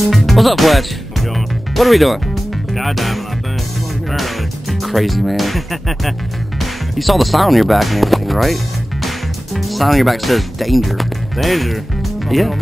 What's up, Fletch? Going What are we doing? skydiving, I think. Apparently. Crazy man. you saw the sign on your back and everything, right? The sign on your back says danger. Danger. Yeah.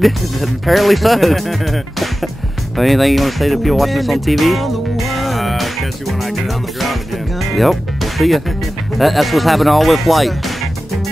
Apparently so. Anything you want to say to people watching this on TV? Uh, catch you when I get on the ground again. Yep, we'll see ya. That, that's what's happening all with flight.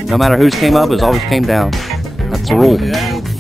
No matter who's came up, it's always came down. That's the rule.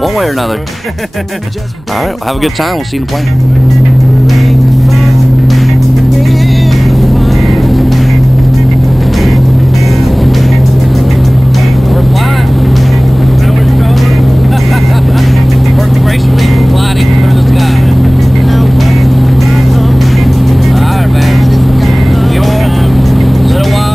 One way or another. all right, well, have a good time. We'll see you in the plane.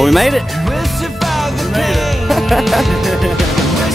Well, we made it.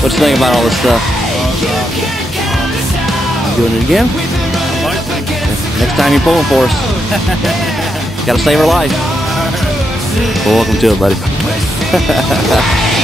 What you think about all this stuff? Doing it again? Next time you're pulling for us. Gotta save her life. Well, welcome to it, buddy.